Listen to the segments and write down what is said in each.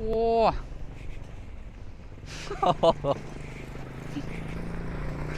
โอ้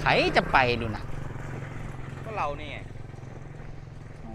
ใครจะไปดูนะก็เรานี่ไงโอ้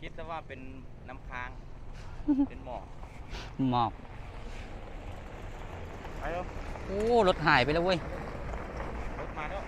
คิดซะว่าเป็นน้ำค้าง เป็นหมอกหมอกไปแล้วโอ้รถหายไปแล้วเว้ย รถมาแล้ว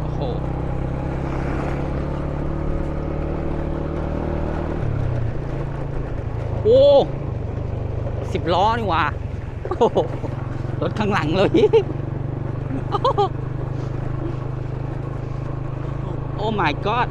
โอ้โห โอ้สิบ ล้อนี่ว่ารถข้างหลังเลยโอ้โหโอ้ my god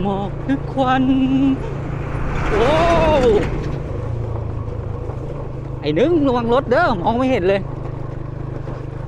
หมอกคือควัน โอ้ไอ้นึงระวังรถเด้อมองไม่เห็นเลย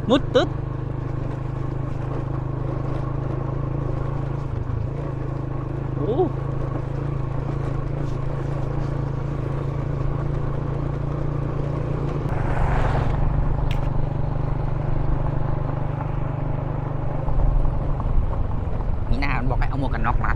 มุดตึ๊ด โอ้มีหน้ามันบอกให้เอาหมวกกันน็อกมา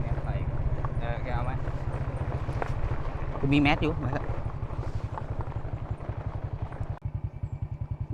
แม่ไปเออแกเอาไหม กู มีแมสอยู่มาแล้ว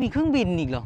มีเครื่องบินอีกเหรอ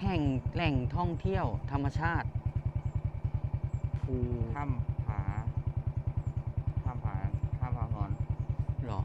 แห่งแหล่งท่องเที่ยวธรรมชาติ ภูถ้ำผาถ้ำผาถ้ำผาหอนเหรอ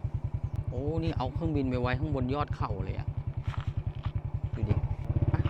โอ้ นี่เอาเครื่องบินไปไว้ข้างบนยอดเขาเลยอะดูดิอะ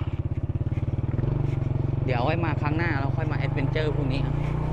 เดี๋ยวเอาไว้มาครั้งหน้าเราค่อยมาแอดเวนเจอร์พวกนี้อะนี่ไงเพื่อน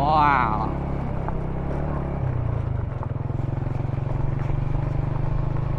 ว้าว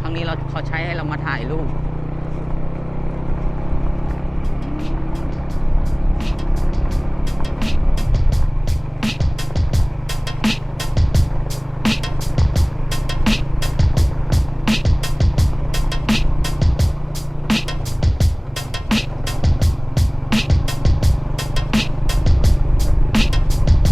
ครั้งนี้เราเขาใช้ให้เรามาถ่ายรูป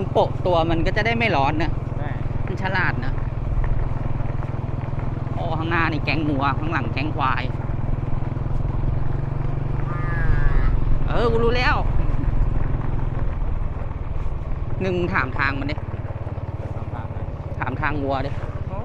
นโปะตัวมันก็จะได้ไม่ร้อนนะได้มันฉลาดนะโอ้ข้างหน้านี่แก๊งงัวข้างหลังแก๊งควาย เออกูรู้แล้วหนึ่งถามทางมันดิทำผาไหนถามทางวัวดิโอ้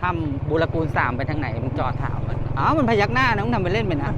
ถ้ำบุรกูลสามไปทางไหนมึงจอดถามมันอ้าวมันพยักหน้านะมึงทำไปเล่นไปนะ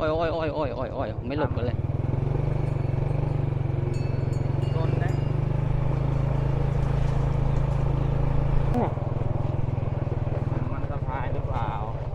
อะโอ้ยโอ้ยโอ้ยโอ้ยโอ้ยโอ้ยไม่หลบกันเลยต้นนะมันสะพายหรือเปล่า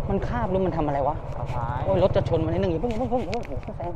มันคาบหรือมันทำอะไรวะ สะพายโอ้ยรถจะชนมันนิดนึงอย่าเพิ่งอย่าเพิ่งอย่าเพิ่งอย่าเพิ่งแซง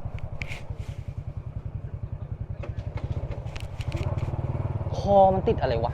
คอมันติดอะไรวะ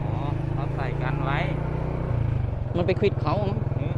อ๋อเขาใส่กันไว้ มันไปควิดเขามั้งนี่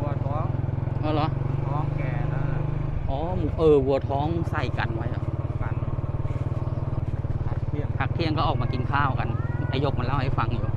วัวท้องเออเหรอ ท้องแก่นะอ๋อหมูเออ วัวท้องใส่กันไว้เหรอกันหัดเพี้ยนพักเที่ยงก็ออกมากินข้าวกันไอยกมันเล่าให้ฟังอยู่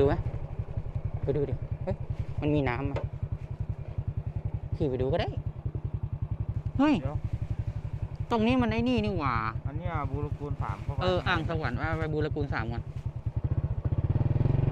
ดูไหมไปดูดิเฮ้ยมันมีน้ำอะขี่ไปดูก็ได้ เฮ้ย เดี๋ยวตรงนี้มันไอ้นี่นี่หว่า อันเนี้ยบูรกูลสามเข้าไปเอออ่างสวรรค์ว่าไปบูรกูลสามกัน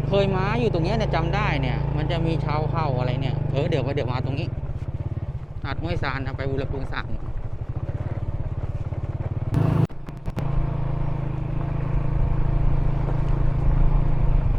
โหยมาอยู่ตรงเนี้ยเนี่ยจำได้เนี่ย มันจะมีชาวเข้าอะไรเนี่ยเออเดี๋ยวเดี๋ยวมาตรงนี้หาดม้วยซานนะไปบุรพุงสาม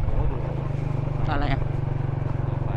โอ้ดู อะไรอะ ดูไป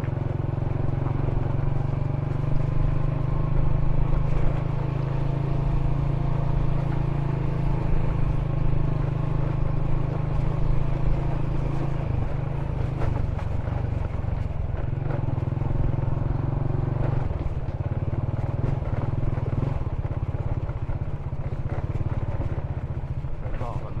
เดินรอบก่อนไหม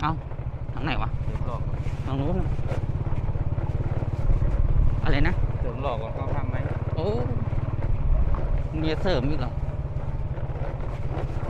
เอ้าทางไหนวะ เดินรอบก่อน ทางนู้นน่ะอะไรนะ เดินรอบก่อนเข้าข้ามไหม โอ้ มีเสริมอีกเหรอ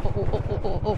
โอ้โอ้โอ้โอ้โอ้โอ้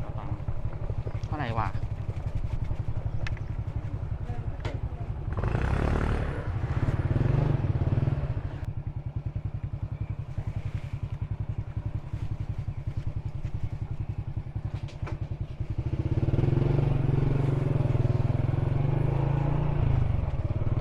เอาตังค์ เท่าไหร่วะ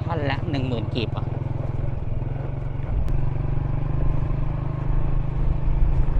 ท่านละหนึ่งหมื่นกีบอะ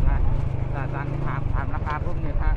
นะถ้าตังถามถามราคาพวกนี้ถ้า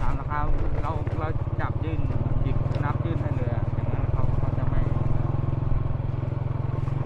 ถามราคาเราเราจับยื่นหยิบนับยื่นให้เลยอะอย่างนั้นเขาเขาจะไม่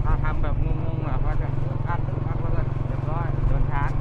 ถ้าทำแบบงงๆอะเขาจะอัดอัดแล้วก็เรียบร้อยโดนชาร์จ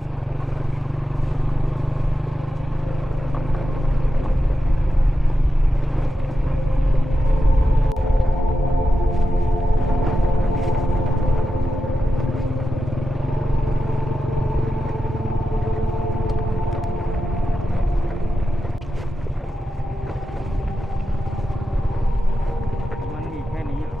มันมีแค่นี้เหรอ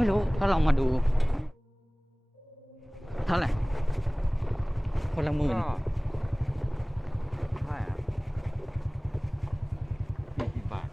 ไม่รู้ถ้าลองมาดู เท่าไหร่ คนละหมื่นก็ใช่ครับสี่สิบบาท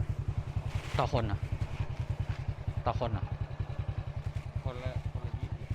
ต่อคนเหรอะ ต่อคนเหรอะ คนละคนละยี่สิบ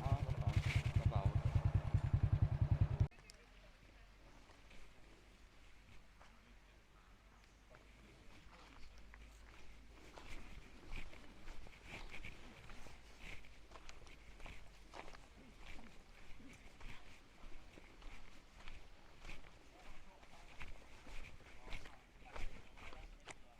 เอากระเป๋ากระเป๋า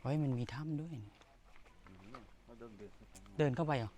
เฮ้ยมันมีถ้ำด้วยเขาเดินเดินเข้าไปเดินเข้าไปเหรอ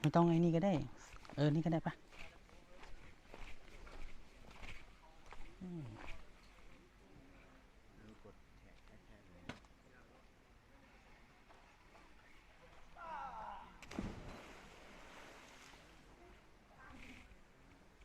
ไม่ต้องไอ้นี่ก็ได้ เออ นี่ก็ได้ปะอืม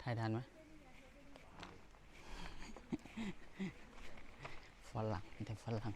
ถ่ายทันไหม ฝรั่งมีแต่ฝรั่ง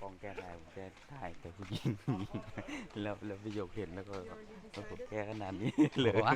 กองแกถ่ายแกถ่าย แต่ผู้หญิงแล้วแล้วประโยคเห็นแล้วก็ปรากฏแกขนาดนี้เลยวะ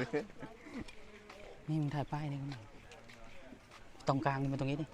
นี่มึงถ่ายป้ายนี่กันหน่อยตรงกลางนี่มาตรงนี้ดิ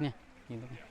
เนี่ยยืนตรงนี้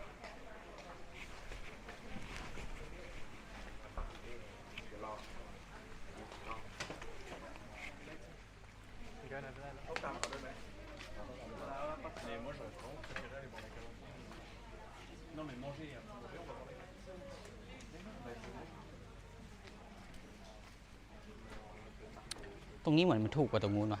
ตรงนี้เหมือนมันถูกกว่าตรงนู้นวะ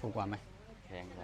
ถูกกว่าไหมแพงไป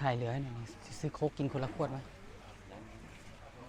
ถ่ายเหลือให้หน่อยซื้อโค้กกินคนละขวดไหม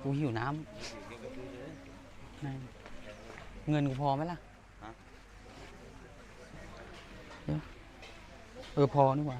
กูหิวน้ำนั่นเงินกูพอไหมล่ะเดี๋ยวเออพอนี่หว่า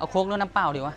เอาโค้กหรือน้ำเปล่าดีวะ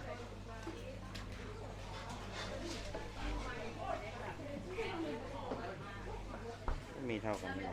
มีเท่ากันนี่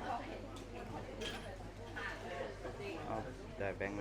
เอาจ่ายแบงค์ไหม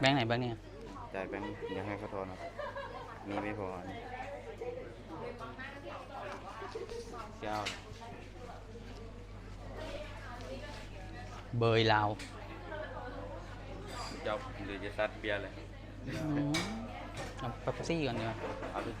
แบงค์ไหนแบงค์เนี่ยจ่ายแบงค์เดี๋ยวให้เขาทอนเอามีไม่พออันนี้เจ้าเบยลาวเจ้าหรือจะซัดเบียร์เลยอืม เอาเป๊ปซี่ก่อนดีกว่าเอาดิ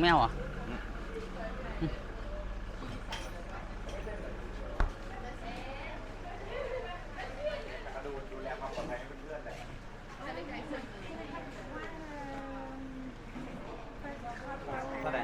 ไม่เอาเหรอะ เท่าไหร่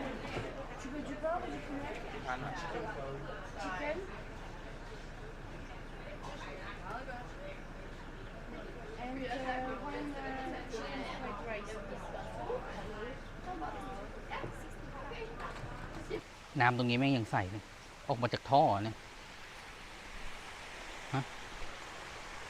Tu veux du porc ou du poulet พันอะ Chicken And uh, one uh, chicken fried rice. น้ำตรงนี้แม่งยังใสเลยออกมาจากท่อเนี่ย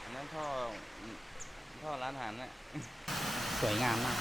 อันนั้นท่อท่อร้านอาหารน่ะสวยงามมาก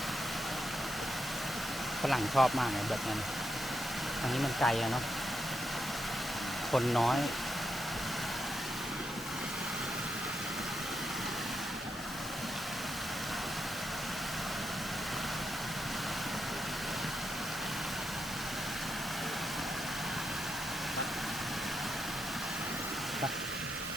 ฝรั่งชอบมากเลยแบบนั้นทางนี้มันไกลอะเนาะคนน้อย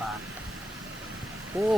ปลา โอ้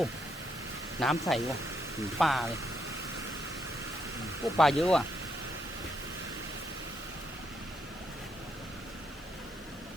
น้ำใสว่ะปลาเลยโอ้ปลาเยอะว่ะ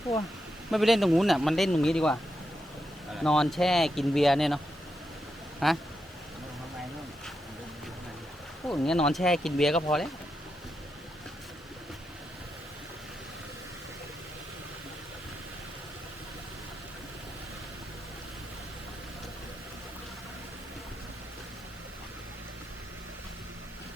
โอ้ไม่ไปเล่นตรงนู้นน่ะ มันเล่นตรงนี้ดีกว่า นอนแช่กินเบียร์เนี่ยเนาะฮะโอ้อย่างเงี้ยนอนแช่กินเบียร์ก็พอแล้ว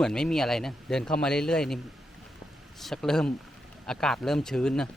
เหมือนไม่มีอะไรนะ เดินเข้ามาเรื่อยๆนี่ชักเริ่มอากาศเริ่มชื้นนะ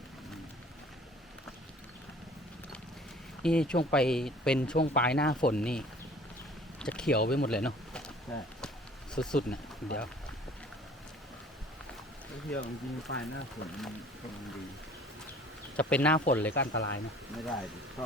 นี่ช่วงไปเป็นช่วงปลายหน้าฝนนี่ จะเขียวไปหมดเลยเนาะใช่สุดๆนะเดี๋ยวเที่ยวจริงๆปลายหน้าฝนมันกำลังดี จะเป็นหน้าฝนเลยก็อันตรายนะไม่ได้ดิเขา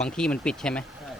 บางที่มันปิดใช่ไหมใช่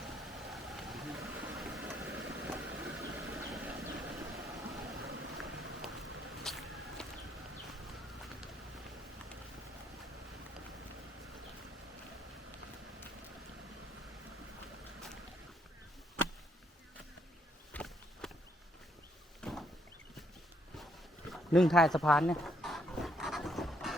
นึ่งท้ายสะพานเนี่ย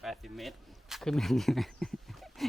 แปดสิบเมตร ขึ้นมาอย่างนี้นะ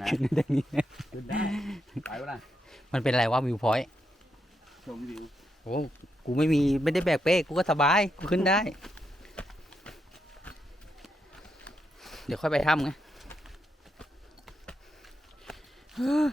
ขึ้นมาอย่างนี้นะขึ้นได้ ไปวะล่ะมันเป็นอะไรวะวิวพอยต์ชมวิว โอ้กูไม่มีไม่ได้แบกเป้กูก็สบาย กูขึ้นได้ เดี๋ยวค่อยไปถ้ำไงเฮ้อ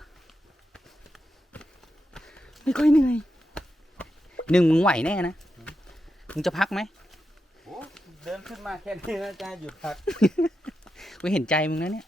ไม่ค่อยเหนื่อยหนึ่งมึงไหวแน่นะ มึงจะพักไหมโอ้เดินขึ้นมาแค่นี้นะจ้าหยุดพัก กูเห็นใจมึงนะเนี่ย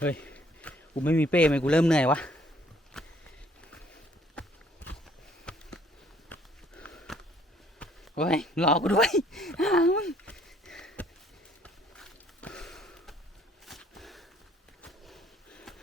เฮ้ย กูไม่มีเป้ไหมกูเริ่มเหนื่อยวะเฮ้ย รอกูด้วยหามึง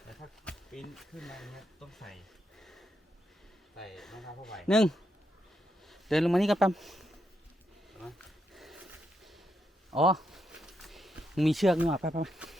แต่ถ้าปีนขึ้นมาอย่างเงี้ยต้องใส่ ใส่รองเท้าผ้าใบหนึ่ง เดินลงมานี่กันแป๊บอ๋อมึงมีเชือกนี่หว่าไปไปไป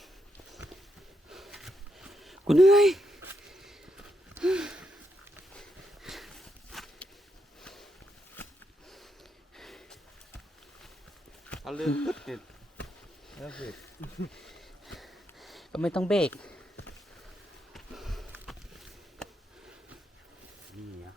กูเหนื่อยเอาเรื่องปึ๊ดติดแล้วสิก็ไม่ต้องเบรกนี่อะ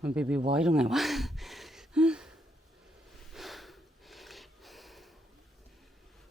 มันไปวิวไว้ตรงไหนวะ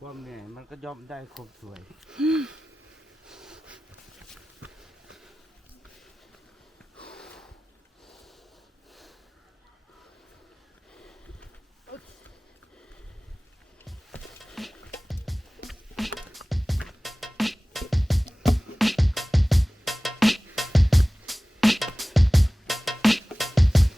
ความเหนื่อ ย่อมได้ความสวย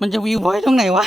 มันจะวิวไว้ตรงไหนวะ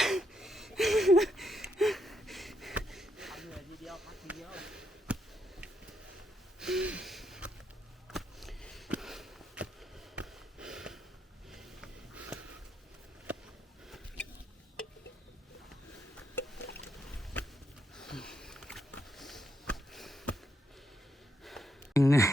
เหนื่อย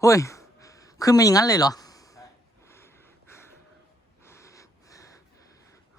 เฮ้ย ขึ้นมาอย่างนั้นเลยเหรอ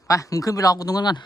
ไป มึงขึ้นไปรอกูตรงนั้นก่อน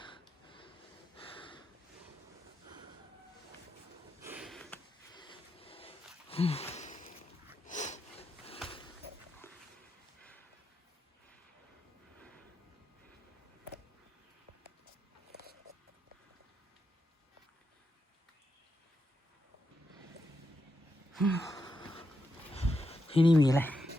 ที่นี่มีอะไร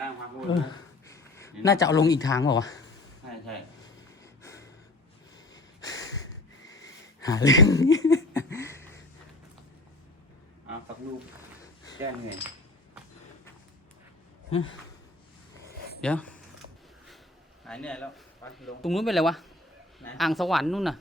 นั่งพักพูดเออน่าจะเอาลงอีกทางเปล่าวะ ใช่ใช่หาเรื่อง เอาสักลูกแก้เหนื่อยเดี๋ยว หายเหนื่อยแล้วพักลงตรงนู้นเป็นอะไรวะไหนอ่างสวรรค์นู่นน่ะ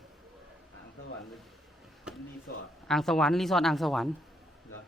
อ่างสวรรค์เลยรีสอร์ทอ่างสวรรค์รีสอร์ทอ่างสวรรค์ เหรอ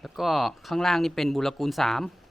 แล้วก็ข้างล่างนี่เป็นบุรกูลสามใช่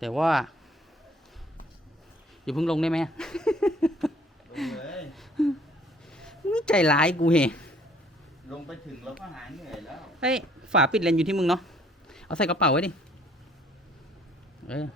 แต่ว่า อย่าเพิ่งลงได้ไหมลงเลยนี่ใจร้ายกูเหลงไปถึงเราก็หายเหนื่อยแล้วเฮ้ยฝาปิดเลนอยู่ที่มึงเนาะเอาใส่กระเป๋าไว้ดิเออ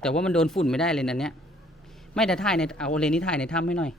แต่ว่ามันโดนฝุ่นไม่ได้เลยนันเนี้ย ไม่แต่ถ่ายในเอาเลนนี้ถ่ายในถ้ำให้หน่อย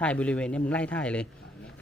ถ่ายบริเวณเนี้ยมึงไล่ถ่ายเลย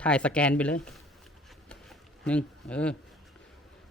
ถ่ายสแกนไปเลยหนึ่งเออ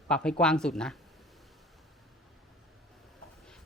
ปรับให้กว้างสุดนะ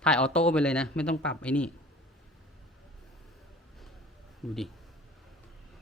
ถ่ายออโต้ไปเลยนะ ไม่ต้องปรับไอ้นี่ ดูดิ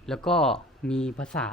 แล้วก็มีภาษา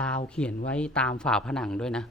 ลาวเขียนไว้ตามฝาผนังด้วยนะ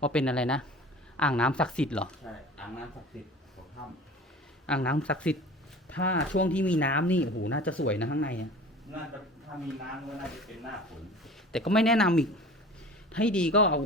ว่าเป็นอะไรนะ อ่างน้ำศักดิ์สิทธิ์เหรอ ใช่อ่างน้ำศักดิ์สิทธิ์ของถ้อ่างน้ำศักดิ์สิทธิ์ ถ้าช่วงที่มีน้ำนี่โอ้โหน่าจะสวยนะข้างในอะำน่าจะถ้ามีน้ำก็น่าจะเป็นหน้าฝนแต่ก็ไม่แนะนำอีก ให้ดีก็เอา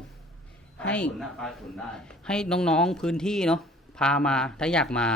ให้ ปลายฝนหน้าปลายฝนได้ ให้น้องๆพื้นที่เนาะ พามาถ้าอยากมา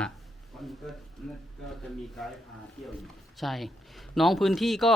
มันก็ก็จะมีไกด์พาเที่ยวอยู่ใช่ น้องพื้นที่ก็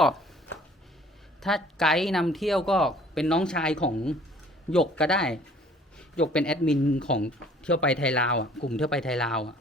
ถ้าไกด์นำเที่ยวก็เป็นน้องชายของหยกก็ได้หยกเป็นแอดมินของเที่ยวไปไทยลาวอะกลุ่มเที่ยวไปไทยลาวอะ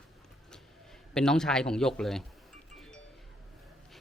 เป็นน้องชายของหยกเลย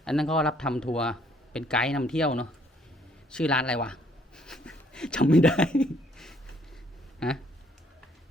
อันนั้นก็รับทำทัวร์เป็นไกด์นำเที่ยวเนาะชื่อร้านอะไรวะจำไม่ได้ ฮะ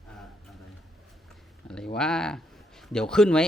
อ่าอะไร อะไรวะเดี๋ยวขึ้นไว้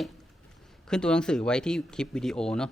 ขึ้นตัวหนังสือไว้ที่คลิปวิดีโอเนาะ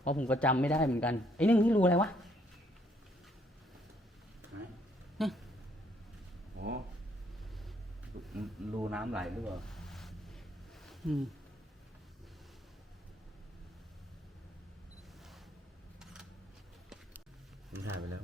เพราะผมก็จำไม่ได้เหมือนกันไอ้นี่นี่รู้อะไรวะไหนนี่โอ้รูน้ำไหลหรือเปล่าอืมผมถ่ายไปแล้ว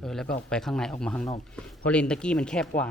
เออ แล้วก็ออกไปข้างในออกมาข้างนอกเพราะเลนตะกี้มันแคบกว่า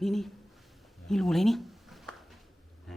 นี่นี่นี่รูอะไรนี่ไหน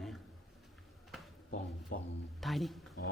ป่องป่องถ่ายดิ อ๋อ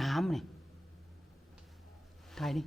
น้ำเนี่ยถ่ายดิ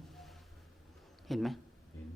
เห็นไหมเห็น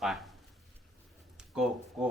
ไปโกโก้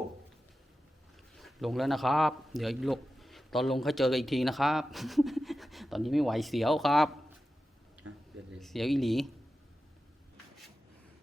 ลงแล้วนะครับ เดี๋ยวลงตอนลงเขาเจอกันอีกทีนะครับ ตอนนี้ไม่ไหวเสียวครับอะเดี๋ยวเดี๋ยวเสียวอีหลี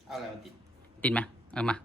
เอาอะไรมา ติดติดไหมเอามา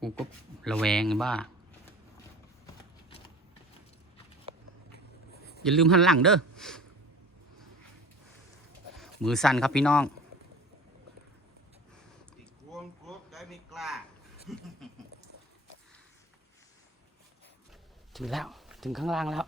กูก็ระแวงไงบ้า อย่าลืมหันหลังเด้อ มือสั่นครับพี่น้องติดรวมกรุ๊ปได้ไม่กล้า ถึงแล้ว ถึงข้างล่างแล้ว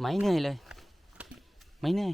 ไม่เหนื่อยเลย ไม่เหนื่อย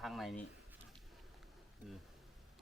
ข้างในนี้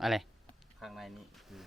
อะไร ข้างในนี้คือ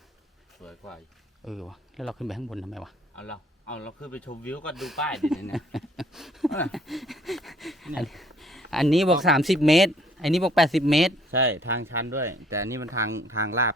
สวยกว่าอีกเออวะแล้วเราขึ้นไปข้างบนทำไมวะ เอาเราเอาเราขึ้นไปชมวิวก็ดูป้ายดิเนี่ย อันนี้บอกสามสิบเมตร อันนี้บอกแปดสิบเมตร ใช่ทางชันด้วย แต่อันนี้มันทางทางลาบ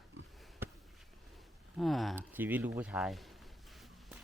อ่าชีวิตลูกผู้ชาย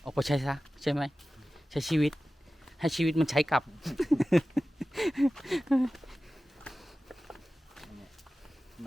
ออกไปใช้ซะใช่ไหมใช้ชีวิต ให้ชีวิตมันใช้กลับ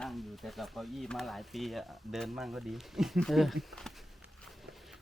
นั่งอยู่แต่กับเก้าอี้มาหลายปีอะเดินมั่งก็ดี เออ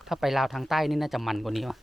ถ้าไปลาวทางใต้นี่น่าจะมันกว่านี้ว่ะ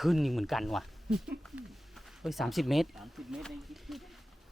ขึ้นนี่เหมือนกันว่ะ เฮ้ยสามสิบเมตร สามสิบเมตรเอง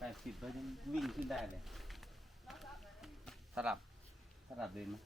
แปดสิบเรายังวิ่งขึ้นได้เลย สลับ สลับเลนไหม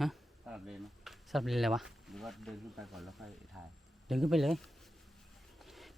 ฮะ สลับเลนไหมสลับเรียนอะไรวะ หรือว่าเดินขึ้นไปก่อนแล้วค่อยถ่าย เดินขึ้นไปเลย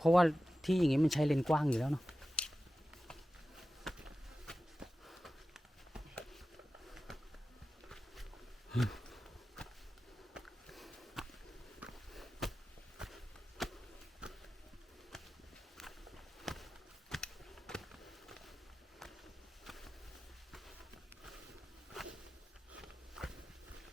เพราะว่าที่อย่างนี้มันใช้เลนกว้างอยู่แล้วเนาะ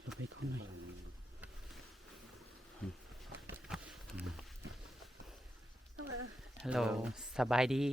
เราไปข้างใน ฮัลโหลสบายดี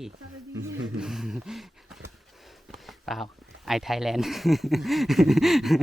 เปล่าไอไทยแลนด์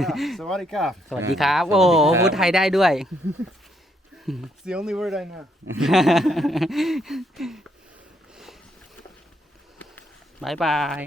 Ah, Sawadee krap. สวัสดีครับ โอ้โหพูดไทยได้ด้วย It's the only word I know. บายบาย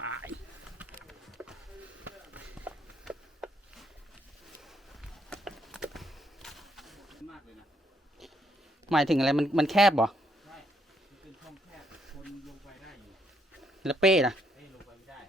บาย มากเลยนะ หมายถึงอะไรมันมันแคบเหรอมันเป็นช่องแคบคนลงไปได้อยู่แล้วเป้นะเอ้ยลงไปไม่ได้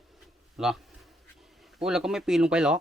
โอ้ยเราก็ไม่ปีนลงไปหรอก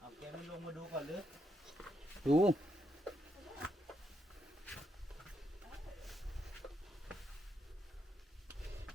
เอาแกไม่ลงมาดูก่อนหรือดู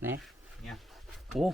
ไหนเนี่ยโอ้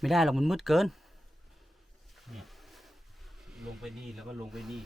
ไม่ได้หรอกมันมืดเกิน ลงไปนี่แล้วก็ลงไปนี่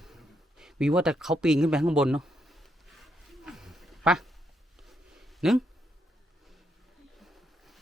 มีว่าแต่เขาปีนขึ้นไปข้างบนเนาะไปะ หนึ่ง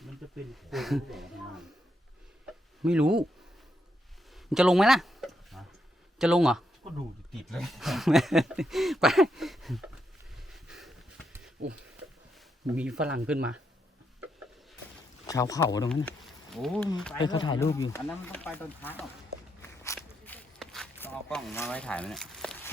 มันจะเป็นโค้งหรือเปล่าข้างล่างไม่รู้ มันจะลงไหมล่ะฮะจะลงเหรอ ก็ดูติดเลย ไปโอ้มีฝรั่งขึ้นมา ชาวเขาตรงนั้นน่ะ โอ้มีไปเอ้ยเขาถ่ายรูปอยู่ อันนั้นมันต้องไปตอนเช้าต้องเอากล้องมาไว้ถ่ายไหมเนี่ย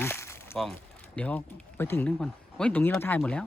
ฮะกล้องเดี๋ยวไปถึงนั่นก่อนเฮ้ย ตรงนี้เราถ่ายหมดแล้ว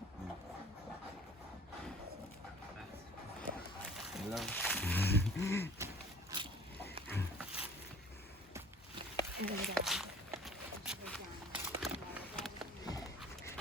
แล้ว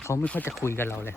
เขาไม่ค่อยจะคุยกับเราเลย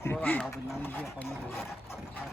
เพราะว่าเราเป็นนักท่องเที่ยวเขาไม่รู้หรอก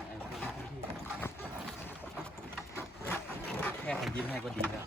ไอ้คนที่แค่ให้ยิ้มให้ก็ดีแล้ว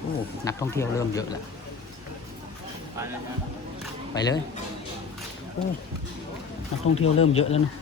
โอ้นักท่องเที่ยวเริ่มเยอะแล้วไปเลยโอ้นักท่องเที่ยวเริ่มเยอะแล้วนะ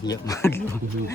ฝรั่งเยอะมากเลย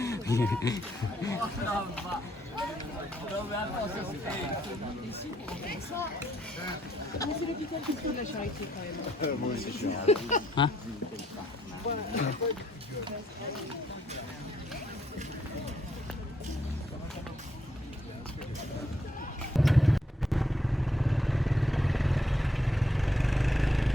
Moi aussi, je suis un- ฮะ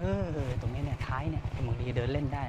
เออ เออ ตรงนี้เนี่ย ท้ายเนี่ยบางทีเดินเล่นได้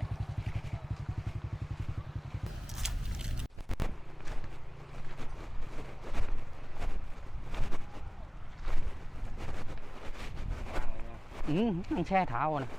อืมนั่งแช่เท้านะ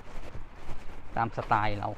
ตามสไตล์เรา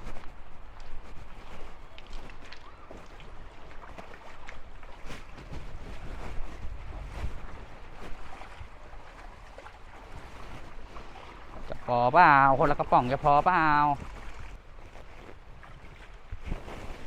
จะพอเปล่าคนละกระป๋องจะพอเปล่า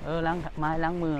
เออล้างไม้ล้างมือ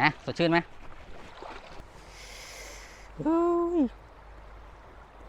นะสดชื่นไหม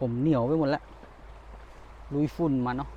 ผมเหนียวไปหมดแล้วลุยฝุ่นมาเนาะ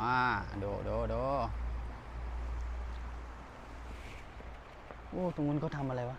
อ่าดูดูดูโอ้ ตรงนู้นเขาทำอะไรวะ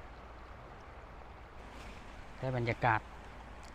ได้บรรยากาศ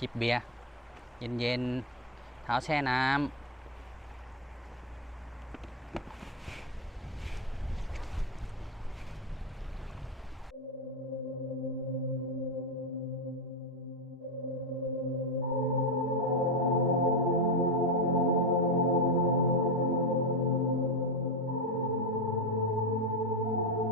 จิบเบียร์ เย็น ๆ เท้าแช่น้ำ